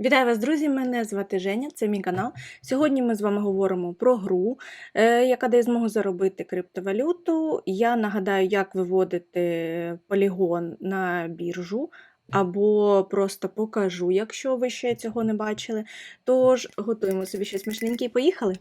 Вітаю вас, друзі! Мене звати Женя, це мій канал. Сьогодні ми з вами говоримо про гру, е, яка дає змогу заробити криптовалюту. Я нагадаю, як виводити полігон на біржу, або просто покажу, якщо ви ще цього не бачили. Тож готуємо собі щось смачненьке і поїхали!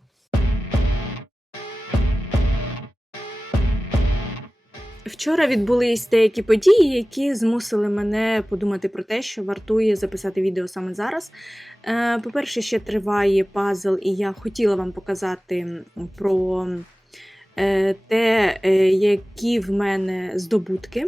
Вчора відбулись деякі події, які змусили мене подумати про те, що вартує записати відео саме зараз. Е, По-перше, ще триває пазл, і я хотіла вам показати про е, те, е, які в мене здобутки.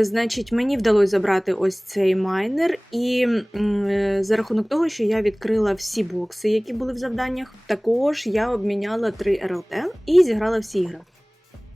Значить, мені вдалося забрати ось цей майнер, і за рахунок того, що я відкрила всі бокси, які були в завданнях, також я обміняла 3 РЛТ і зіграла всі ігри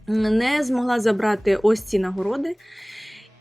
не змогла забрати ось ці нагороди.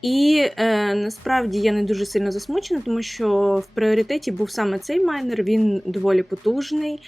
І е, насправді я не дуже сильно засмучена, тому що в пріоритеті був саме цей майнер, він доволі потужний,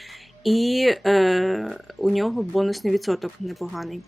і е, у нього бонусний відсоток непоганий.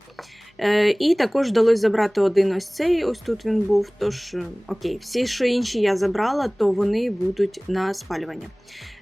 Е, і також вдалося забрати один ось цей, ось тут він був. Тож, е, окей, всі, що інші я забрала, то вони будуть на спалювання.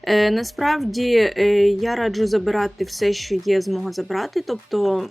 Е, Насправді я раджу забирати все, що є змога забрати. Тобто,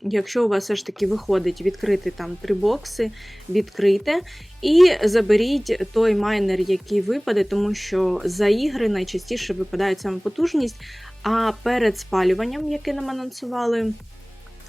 якщо у вас все ж таки виходить відкрити там три бокси, відкрийте і заберіть той майнер, який випаде, тому що за ігри найчастіше випадає саме потужність. А перед спалюванням, яке нам анонсували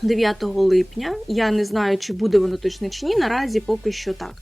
9 липня, я не знаю, чи буде воно точно чи ні, наразі поки що так.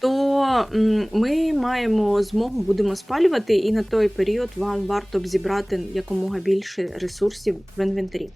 То ми маємо змогу будемо спалювати, і на той період вам варто б зібрати якомога більше ресурсів в інвентарі.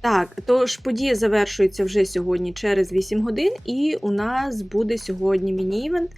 Так, тож подія завершується вже сьогодні через 8 годин, і у нас буде сьогодні міні-івент.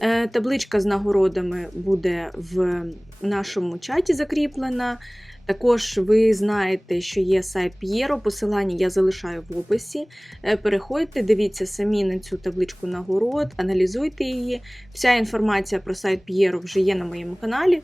Е, Табличка з нагородами буде в нашому чаті закріплена. Також ви знаєте, що є сайт П'єро, посилання я залишаю в описі. Е, Переходьте, дивіться самі на цю табличку нагород, аналізуйте її. Вся інформація про сайт П'єро вже є на моєму каналі.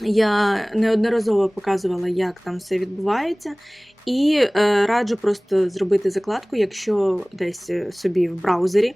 Я неодноразово показувала, як там все відбувається, і е, раджу просто зробити закладку, якщо десь е, собі в браузері,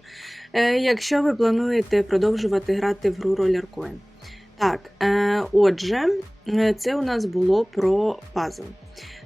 е, якщо ви плануєте продовжувати грати в гру Roller Coin. Так, е, отже, е, це у нас було про пазл.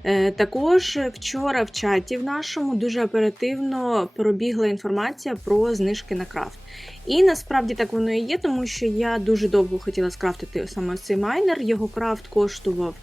Е, Також вчора в чаті в нашому дуже оперативно пробігла інформація про знижки на крафт. І насправді так воно і є, тому що я дуже довго хотіла скрафтити саме цей майнер. Його крафт коштував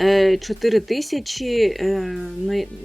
е, 4 тисячі е,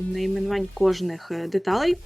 найменувань кожних е, деталей.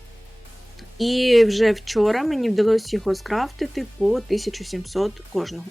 І вже вчора мені вдалося його скрафтити по 1700 кожного.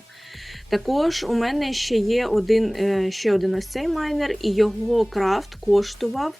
Також у мене ще є один, е, ще один ось цей майнер, і його крафт коштував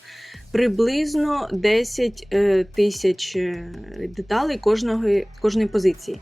приблизно 10 е, тисяч е, деталей кожного, кожної позиції.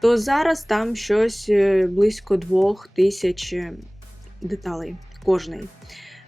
То зараз там щось близько 2 тисяч деталей кожної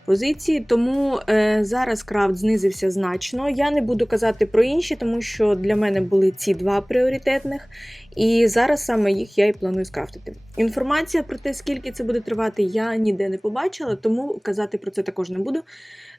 позиції. Тому е, зараз крафт знизився значно. Я не буду казати про інші, тому що для мене були ці два пріоритетних. І зараз саме їх я і планую скрафтити. Інформація про те, скільки це буде тривати, я ніде не побачила, тому казати про це також не буду.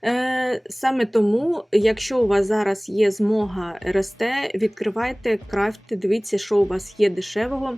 Е, саме тому, якщо у вас зараз є змога РСТ, відкривайте крафти, дивіться, що у вас є дешевого.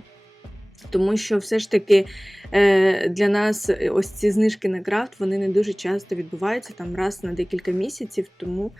Тому що все ж таки е, для нас ось ці знижки на крафт вони не дуже часто відбуваються там раз на декілька місяців, тому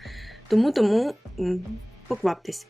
тому, тому покваптесь.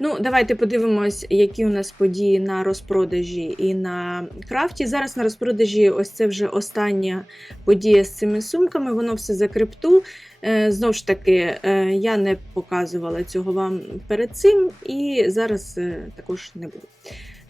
Ну, давайте подивимось, які у нас події на розпродажі і на крафті. Зараз на розпродажі ось це вже остання подія з цими сумками, воно все за крипту. Е, Знову ж таки, е, я не показувала цього вам перед цим, і зараз е, також не буду.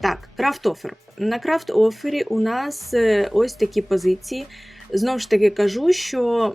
Так, крафт офер. На крафт офері у нас е, ось такі позиції. Знову ж таки кажу, що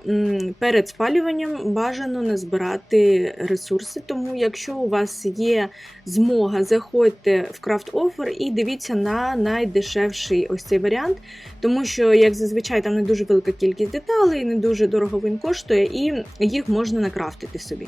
перед спалюванням бажано не збирати ресурси, тому якщо у вас є змога, заходьте в крафт офер і дивіться на найдешевший ось цей варіант, тому що, як зазвичай, там не дуже велика кількість деталей, не дуже дорого він коштує, і їх можна накрафтити собі.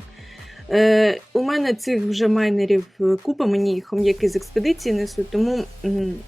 Е, у мене цих вже майнерів е, купа, мені їх хом'яки з експедиції несуть, тому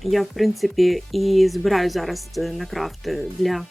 я, в принципі, і збираю зараз е, на крафт е, для,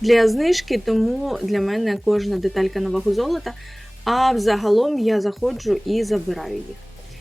для знижки, тому для мене кожна деталька на вагу золота. А взагалом я заходжу і забираю їх.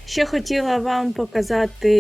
Ще хотіла вам показати,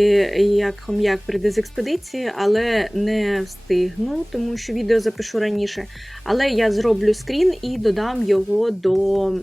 як хом'як прийде з експедиції, але не встигну, тому що відео запишу раніше. Але я зроблю скрін і додам його до,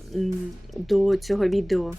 до цього відео.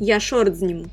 Я шорт зніму.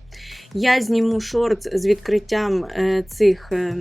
Я зніму шорт з відкриттям е, цих. е,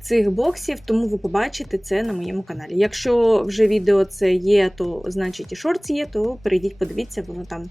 Цих боксів, тому ви побачите це на моєму каналі. Якщо вже відео це є, то значить і шорт є, то перейдіть, подивіться, воно там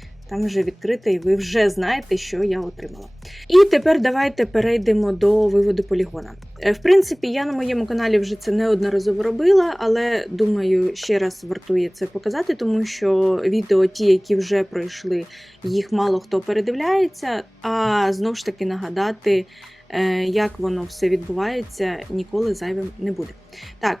там вже відкрите, і ви вже знаєте, що я отримала. І тепер давайте перейдемо до виводу полігона. Е, В принципі, я на моєму каналі вже це неодноразово робила, але думаю, ще раз вартує це показати, тому що відео, ті, які вже пройшли, їх мало хто передивляється. А знову ж таки нагадати. Е, Як воно все відбувається, ніколи зайвим не буде. Так,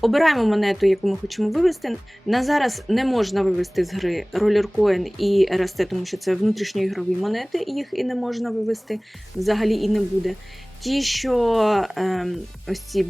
обираємо монету, яку ми хочемо вивести. На зараз не можна вивести з гри Rollercoin і RST, тому що це внутрішньоігрові монети, їх і не можна вивести взагалі і не буде. Ті, що ем, ось ці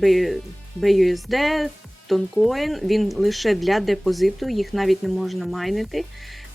BUSD, Toncoin, він лише для депозиту, їх навіть не можна майнити.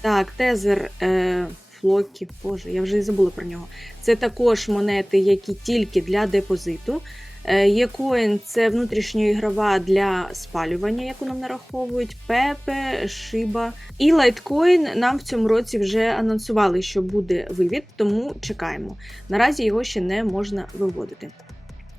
Так, тезер е, Флокі, боже, я вже і забула про нього. Це також монети, які тільки для депозиту. Е, Єкоін це внутрішньоігрова для спалювання, яку нам нараховують, Пепе, Шиба. І лайткоін нам в цьому році вже анонсували, що буде вивід, тому чекаємо. Наразі його ще не можна виводити.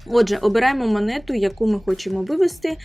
Отже, обираємо монету, яку ми хочемо вивести.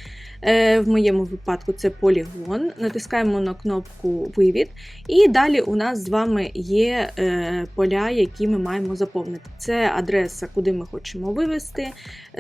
Е, В моєму випадку це полігон. Натискаємо на кнопку Вивід. І далі у нас з вами є е, поля, які ми маємо заповнити. Це адреса, куди ми хочемо вивести,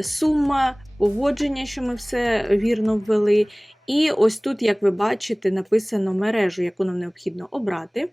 сума, погодження, що ми все вірно ввели. І ось тут, як ви бачите, написано мережу, яку нам необхідно обрати.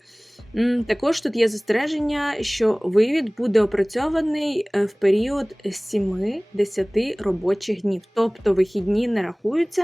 Також тут є застереження, що вивід буде опрацьований е, в період 7-10 робочих днів, тобто вихідні не рахуються,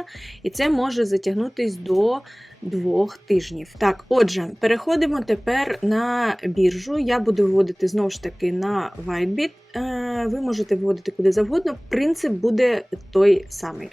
і це може затягнутись до двох тижнів. Так, отже, переходимо тепер на біржу. Я буду виводити знову ж таки на Whitebit. Е, Ви можете виводити куди завгодно. Принцип буде той самий.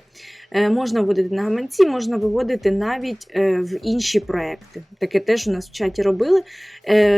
Е, Можна виводити на гаманці, можна виводити навіть е, в інші проекти. Таке теж у нас в чаті робили.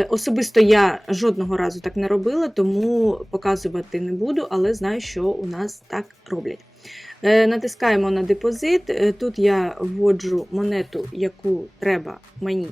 Особисто я жодного разу так не робила, тому показувати не буду, але знаю, що у нас так роблять. Е, Натискаємо на депозит. Е, Тут я вводжу монету, яку треба мені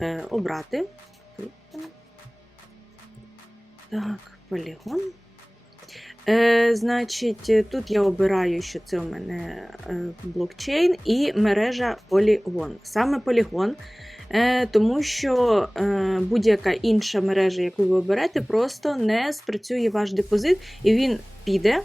е, обрати. Так, полігон. Е, Значить, тут я обираю, що це у мене блокчейн і мережа Polygon. Саме Polygon, е, тому що е, будь-яка інша мережа, яку ви оберете, просто не спрацює ваш депозит, і він піде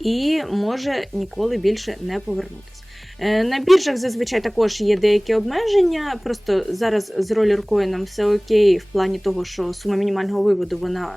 і може ніколи більше не повернутися. Е, На біржах зазвичай також є деякі обмеження. Просто зараз з ролеркоїном все окей, в плані того, що сума мінімального виводу вона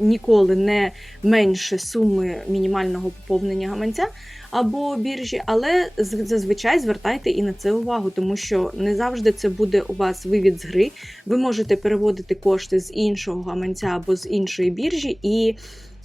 ніколи не менше суми мінімального поповнення гаманця або біржі, але зазвичай звертайте і на це увагу, тому що не завжди це буде у вас вивід з гри. Ви можете переводити кошти з іншого гаманця або з іншої біржі, і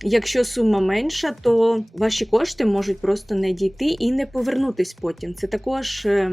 якщо сума менша, то ваші кошти можуть просто не дійти і не повернутись потім. Це також е,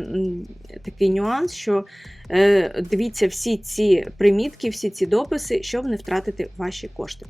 такий нюанс, що е, дивіться всі ці примітки, всі ці дописи, щоб не втратити ваші кошти.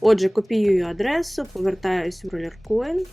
Отже, копіюю адресу, повертаюсь в Rollercoin,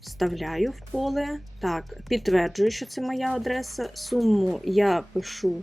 вставляю в поле. Так, підтверджую, що це моя адреса. Суму я пишу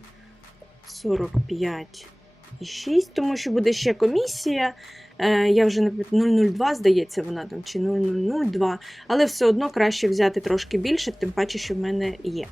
45,6, тому що буде ще комісія. Е, Я вже не пам'ятаю, 002, здається, вона там, чи 0002, але все одно краще взяти трошки більше, тим паче, що в мене є.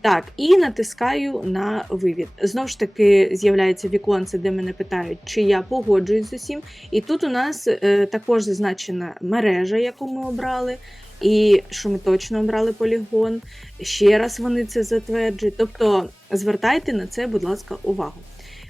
Так, і натискаю на вивід. Знову ж таки, з'являється віконце, де мене питають, чи я погоджуюсь з усім. І тут у нас е, також зазначена мережа, яку ми обрали. І що ми точно обрали полігон. Ще раз вони це затверджують. Тобто звертайте на це, будь ласка, увагу.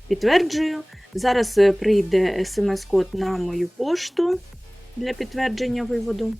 Підтверджую. Зараз е, прийде смс-код на мою пошту для підтвердження виводу.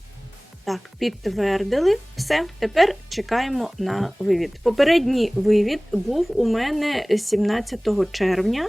Так, підтвердили. Все, тепер чекаємо на вивід. Попередній вивід був у мене 17 червня.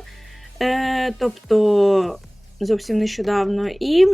Е, тобто зовсім нещодавно, і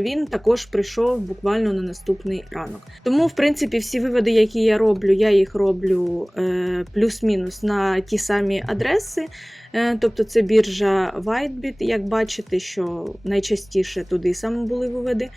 він також прийшов буквально на наступний ранок. Тому, в принципі, всі виводи, які я роблю, я їх роблю е, плюс-мінус на ті самі адреси. Е, тобто це біржа Whitebit, як бачите, що найчастіше туди саме були виводи,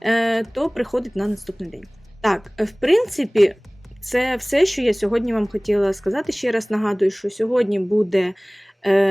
е, то приходить на наступний день. Так, в принципі, це все, що я сьогодні вам хотіла сказати. Ще раз нагадую, що сьогодні буде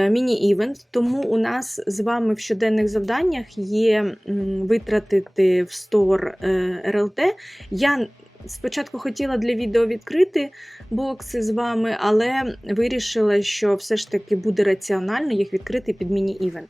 міні-івент, тому у нас з вами в щоденних завданнях є витратити в стор е, РЛТ. Я спочатку хотіла для відео відкрити бокси з вами, але вирішила, що все ж таки буде раціонально їх відкрити під міні-івент.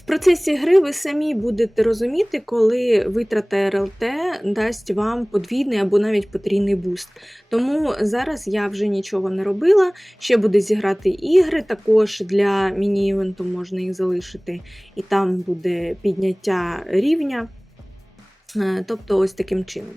В процесі гри ви самі будете розуміти, коли витрата РЛТ дасть вам подвійний або навіть потрійний буст. Тому зараз я вже нічого не робила. Ще буде зіграти ігри. Також для міні-івенту можна їх залишити, і там буде підняття рівня. Е, Тобто, ось таким чином.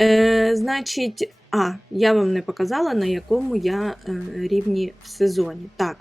Е, Значить, а, я вам не показала, на якому я е, рівні в сезоні. Так,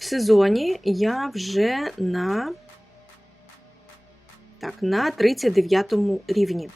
в сезоні я вже на, так, на 39 рівні.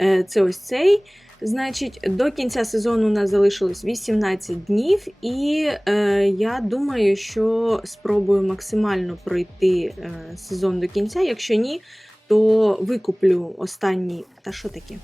Е, Це ось цей. Значить, до кінця сезону у нас залишилось 18 днів, і е, я думаю, що спробую максимально пройти е, сезон до кінця. Якщо ні, то викуплю останній. Та що таке?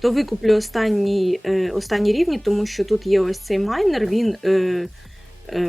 То викуплю останні, е, останні рівні, тому що тут є ось цей майнер, він е,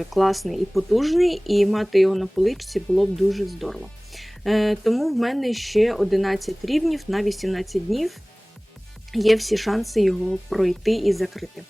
класний і потужний, і мати його на поличці було б дуже здорово. Е, тому в мене ще 11 рівнів на 18 днів. Є всі шанси його пройти і закрити.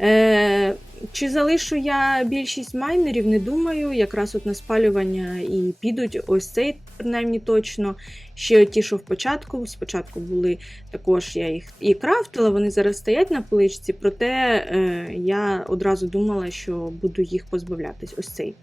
Е, чи залишу я більшість майнерів, не думаю. Якраз от на спалювання і підуть ось цей, принаймні точно. Ще ті, що в початку. Спочатку були також я їх і крафтила, вони зараз стоять на поличці, проте е, я одразу думала, що буду їх позбавлятись. Ось цей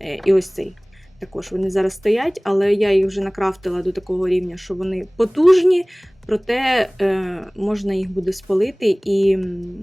е, і ось цей. Також вони зараз стоять, але я їх вже накрафтила до такого рівня, що вони потужні, проте е, можна їх буде спалити, і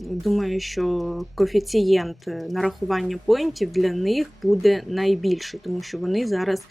думаю, що коефіцієнт е, нарахування поінтів для них буде найбільший, тому що вони зараз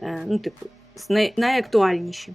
е, ну, типу, най- найактуальніші.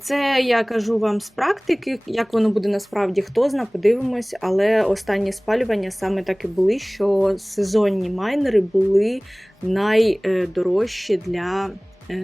Це я кажу вам з практики, як воно буде насправді, хто зна, подивимось, але останні спалювання саме так і були, що сезонні майнери були найдорожчі для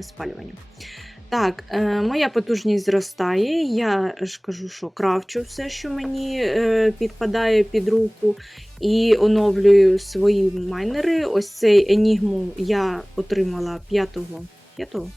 спалювання. Так, е, моя потужність зростає. Я ж кажу, що кравчу все, що мені е, підпадає під руку, і оновлюю свої майнери. Ось цей енігму я отримала 5-го. 5-го?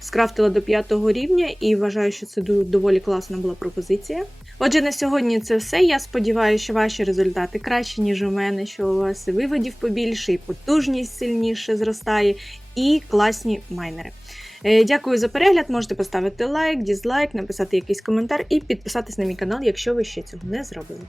Скрафтила до 5 рівня і вважаю, що це доволі класна була пропозиція. Отже, на сьогодні це все. Я сподіваюся, що ваші результати кращі, ніж у мене, що у вас виводів побільше, і потужність сильніше зростає, і класні майнери. Е, Дякую за перегляд. Можете поставити лайк, дізлайк, написати якийсь коментар і підписатись на мій канал, якщо ви ще цього не зробили.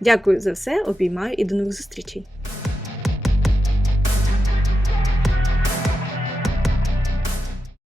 Дякую за все, обіймаю і до нових зустрічей!